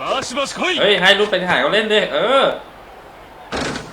バシバシ来い เฮ้ย ให้รุ่นเป็นหายเขาเล่นดิ เออ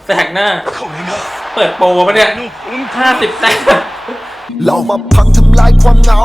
แสกหน้า これが เปิดโปรปะเนี่ย の本 ห้าสิบแต้ม เรามาพังทำลายความเหงา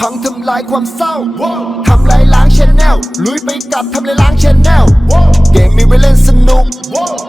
พังทำลายความเศร้า ทำลายล้างชแนลลุยไปกับทำลายล้างชแนลเกมมีไว้เล่นสนุก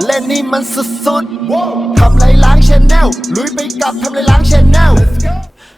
เล่นนี่มันสุดๆ ทำลายล้างชแนลลุยไปกับทำลายล้างชแนล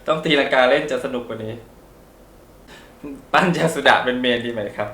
ต้องตีลังกาเล่นจะสนุกกว่านี้ ปั้นยาสุดาเป็นเมนดีไหมครับ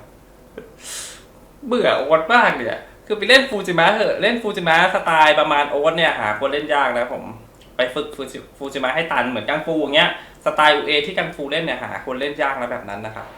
เบื่อโอ๊ตมากเนี่ยคือไปเล่นฟูจิมะเหอะเล่นฟูจิมะสไตล์ประมาณโอ๊ตเนี่ยหาคนเล่นยากนะผมไปฝึกฟูจิมะให้ตันเหมือนกังฟูอย่างเงี้ยสไตล์อูเอที่กังฟูเล่นเนี่ยหาคนเล่นยากแล้วแบบนั้นนะครับ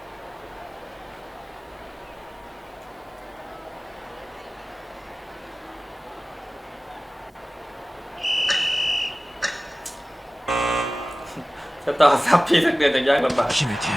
จะต่อซับพี่สักเดือนจะยากลำบาก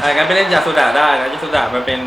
อ่างั้นไปเล่นยาสุดาได้นะยาสุดามันเป็น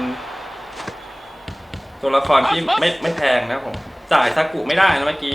ตัวละครที่ไม่ไม่แพงนะผม จ่ายซากุไม่ได้นะเมื่อกี้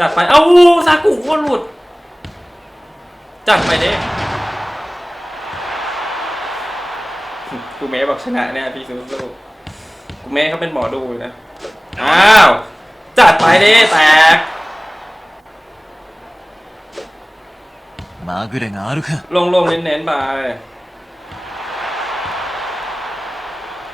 จัดไป เอ้าซากุโคตรหลุด จัดไปเด้กูเมย์บอกชนะแน่พี่ซูซูกูเมย์เขาเป็นหมอดูนะ อ้าว จัดไปเด้แตกมากรเรงาลุกลงลงเน้นๆไป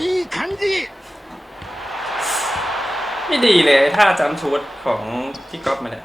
いい感じ ไม่ดีเลยถ้าจำชุดของที่ก๊อปมาเนี่ย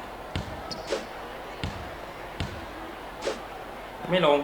ไม่ลง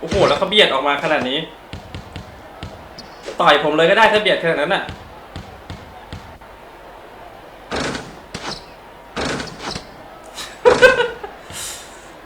โอ้โห แล้วเขาเบียดออกมาขนาดนี้ ต่อยผมเลยก็ได้ถ้าเบียดขนาดนั้นน่ะ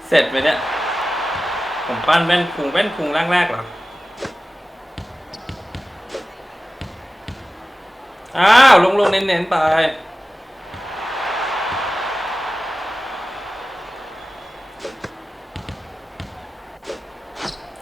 เสร็จไปเนี่ย ผมปั้นแว่นคุงแว่นคุงร่างแรกเหรอ อ้าวลงลงเน้นเน้นไป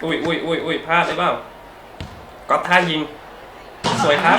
อุ้ยอุ้ยอุ้ยอุ้ยพลาดหรือเปล่าก็ท่ายิง สวยครับ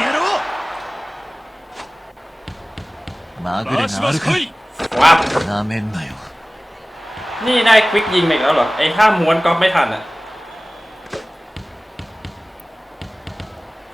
มาเกเรนารัคว้ายนี่ได้ควิกยิงอีกแล้วเหรอ ไอ้ห้าม้วนก็ไม่ทันอะ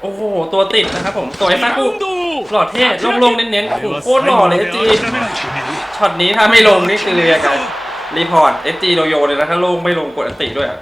โอ้โห ตัวติดนะครับผมสวยมากลูหล่อเท่งลงเน้นๆโอ้โหโคตรหล่อเลยเอฟจีช็อตนี้ถ้าไม่ลงนี่คือเรียกันรีพอร์ตเอฟจีโดโยเลยนะถ้าลงไม่ลงกดอันติด้วยอะ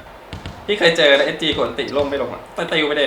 ที่เคยเจอนะเอฟจีกดอันติลงไม่ลงอะติวไปเด็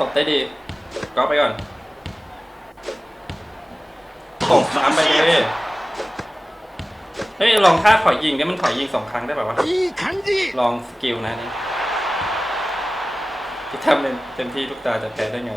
ตบได้ดีก็ไปก่อนตบน้ำไปเลยเฮ้ยลองท่าถอยยิงเนี่ยมันถอยยิงสองครั้งได้ป่าวะลองสกิลนะนี่ ที่ทำเป็นเต็มที่ทุกตาจะแพ้ได้ไง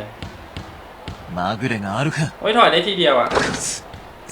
まぐれがあるか โอ้ยถอยได้ทีเดียวอ่ะ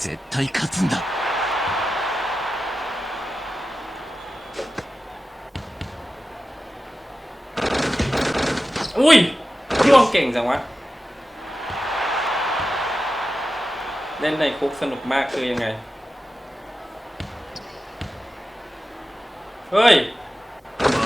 絶対勝つんだ อุ้ยพี่วองเก่งจังวะ เล่นในคุกสนุกมากคือยังไง เฮ้ย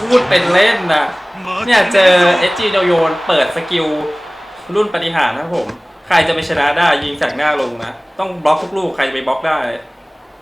พูดเป็นเล่นนะเนี่ยเจอเอจีโดโยนเปิดสกิลรุ่นปฏิหารนะผม ใครจะไปชนะได้ยิงจากหน้าลงนะ ต้องบล็อกทุกลูกใครจะไปบล็อกได้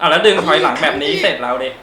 อะแล้วดึงถอยหลังแบบนี้เสร็จแล้วเด็ก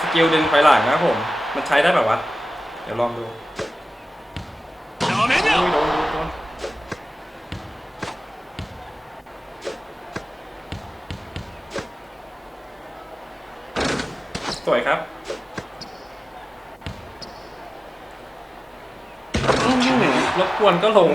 สกิลดึงถอยหลังนะผม มันใช้ได้แบบว่าเดี๋ยวลองดูสวยครับ รบกวนก็ลง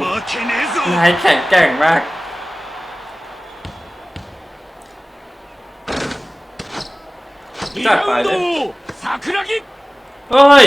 นายแข็งแกร่งมากจัดไปเลยเฮ้ย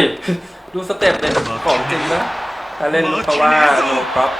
ดูสเต็ปเลยของจริงนะถ้าเล่นเพราะว่าโนก๊อป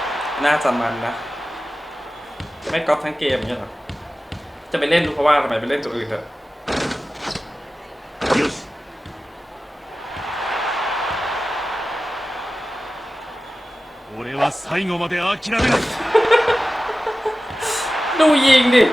น่าจะมันนะ ไม่ก๊อปทั้งเกมเนี่ยหรอ จะไปเล่นรู้เพราะว่าทำไมไปเล่นตัวอื่นเถอะ 俺は最後まで諦めない ดูยิงดิ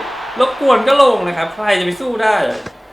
รบกวนก็ลงนะครับ ใครจะไปสู้ได้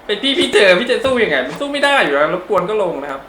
เป็นพี่พี่เจอพี่จะสู้ยังไงมันสู้ไม่ได้อยู่แล้วรบกวนก็ลงนะครับ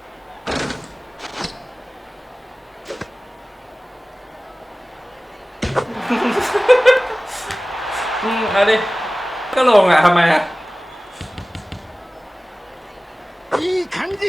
อืมเอาดิ ก็ลงอ่ะทำไมอ่ะ いい感じ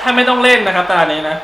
ท ถ้าไม่ต้องเล่นนะครับตานี้นะ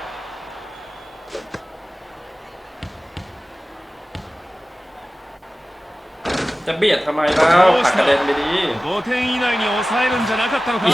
จะเบียดทำไมเล่าผลักกระเด็นไปดี 5点以内に抑えるんじゃなかったのか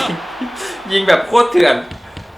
ยิงแบบโคตรเถื่อน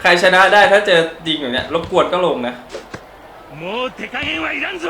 ใครชนะได้ถ้าเจอยิงอย่างเนี้ยรบกวนก็ลงนะ もう手加減はいらんぞ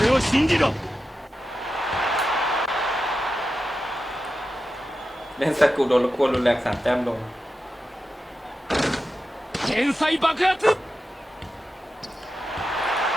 俺を信じろ เล่นสกุโดนรบกวนรุนแรงสามแต้มลง 天才爆発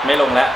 ไม่ลงแล้ว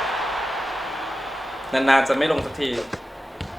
นานๆจะไม่ลงสักที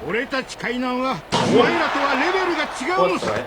俺たち海南はお前らとはレベルが違 โค う ตร の ส さ วย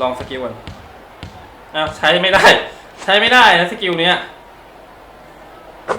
ลองสกิลก่อนอ้าวใช้ไม่ได้ ใช้ไม่ได้นะสกิลเนี้ย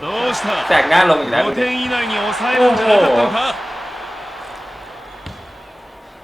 どうした แตกหน้าลงอีกแล้ว 5点以内に抑えるんじゃなかったのか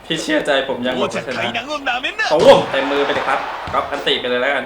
พี่เชื่อใจผมยังบอก 王者 ว่าชนะ 階段をなめんな ตูมเต็มมือไปเลยครับก๊อปอันติไปเลยแล้วกัน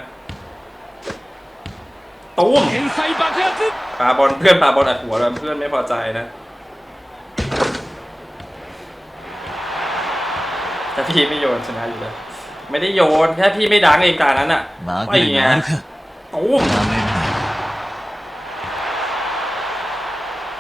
ตูม 天才爆発 ปาบอลเพื่อนปาบอลอัดหัวแล้วเพื่อนไม่พอใจนะ ถ้าพี่ไม่โยนชนะอยู่แล้วไม่ได้โยนแค่พี่ไม่ดังเองตานั้นอ่ะ ま ไม่ ぐれ ไง があるか ตูม なめんなよ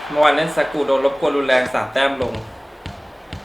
เมื่อวานเล่นซากุโดนรบกวนรุนแรงสามแต้มลง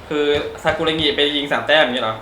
คือซากุเรงิไปยิงสามแต้มอย่างนี้เหรอ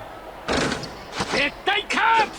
絶対勝つ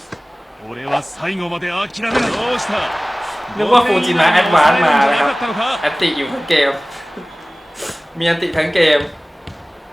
俺は最後まで諦めないどうした นึกว่าฟูจิมะแอดวานซ์มา 5点以内に抑えるんじゃ นะค な รับ かったのか แอตติอยู่ทั้งเกม มีแอตติทั้งเกม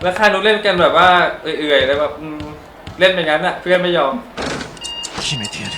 แล้วค่ายนุกเล่นกันแบบว่า เอื่อยๆแล้วแบบอืมเล่นไปงั้นอะเพื่อนไม่ยอม 決めてやる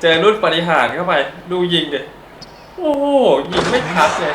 เจอรุ่นปฏิหารย์เข้าไป ดูยิงดิโอ้โหยิงไม่พักเลย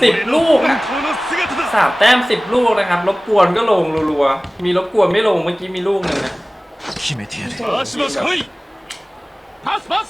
สิบ 俺の ลูก 本 อะ 当の姿だ สามแต้มสิบลูกนะครับ รบกวนก็ลงรัวๆ มีรบกวนไม่ลงเมื่อกี้มีลูกหนึ่งนะ 決めてやるバシバシ来いパスパス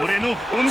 俺の本当の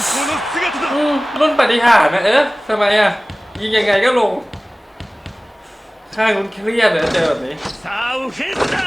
姿だ อืมรุ่นปฏิหารย์นะเออทำไมอะ ยิงยังไงก็ลง ข้างคุณเครียดเลยเจอแบบนี้ซาอุเคสตา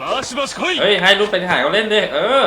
บาสบาสคุยเฮ้ย ให้รุ่นไปถ่ายเขาเล่นดิ เออ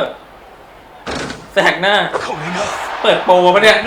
แสกหน้า เปิดโปรปะเนี่ย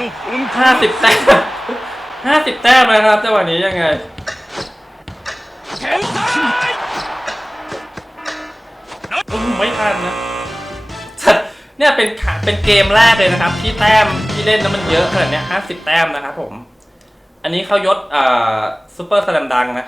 ห้าสิบแต้มห้าสิบแต้มนะครับจังหวะนี้ยังไงไม่ทันนะ เนี่ยเป็นขาเป็นเกมแรกเลยนะครับ ที่แต้มที่เล่นแล้วมันเยอะขนาดเนี้ยห้าสิบแต้มนะครับผม อันนี้เขายศอ่าซูเปอร์สแลมดังนะ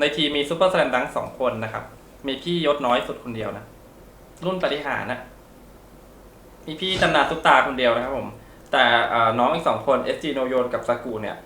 ในทีมมีซูเปอร์สแลมดังสองคนนะครับ มีพี่ยศน้อยสุดคนเดียวนะ รุ่นปฏิหารนะมีพี่ตำนานซุปตาคนเดียวนะครับผม แต่อ่าน้องอีกสองคน SG โนโยนกับซากุเนี่ย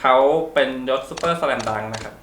เขาเป็นยศซูเปอร์สแลมดังนะครับ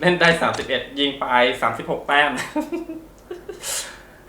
เล่นได้31ยิงไป36แต้ม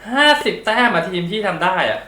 50แต้มมาทีมที่ทำได้อะ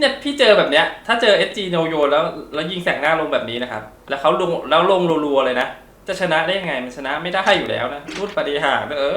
เนี่ยพี่เจอแบบเนี้ย ถ้าเจอ SG โนโยแล้วแล้วยิงแสงหน้าลงแบบนี้นะครับ แล้วเขาลงแล้วลงรัวๆเลยนะ จะชนะได้ยังไงมันชนะไม่ได้อยู่แล้วนะรุดปฏิหารย์เออ